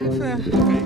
Even mijn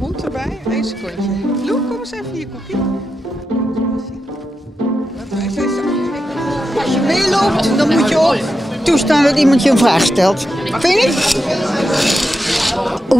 hond erbij. Eén secondje. Lou, kom eens even hier, zo- Als je meeloopt, dan moet je ook toestaan dat iemand je een vraag stelt. Vind je niet?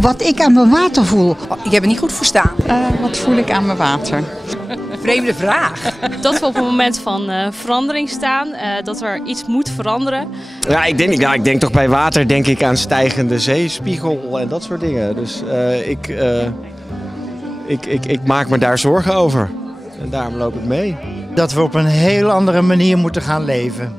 Wat ik aan mijn water voel. Ik heb het niet goed verstaan. wat voel ik aan mijn water? Vreemde vraag. dat we op een moment van eh, verandering staan, eh, dat er iets moet veranderen. Ja, ik denk, ja, ik denk toch bij water denk ik aan stijgende zeespiegel en dat soort dingen. Dus eh, ik, eh, ik, ik, ik maak me daar zorgen over. En daarom loop ik mee. dat we op een heel andere manier moeten gaan leven.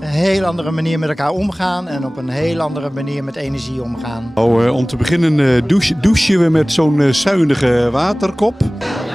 Een heel andere manier met elkaar omgaan en op een heel andere manier met energie omgaan. Nou, eh, om te beginnen eh, douche, douchen we met zo'n eh, zuinige waterkop.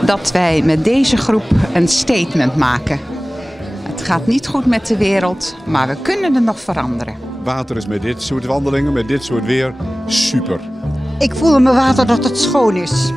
dat wij met deze groep een statement maken. Het gaat niet goed met de wereld, maar we kunnen er nog veranderen. Water is met dit soort wandelingen, met dit soort weer, super. Ik voel in mijn water dat het schoon is.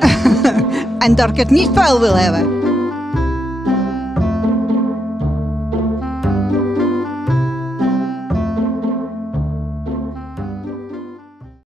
en dat ik het niet vuil wil hebben.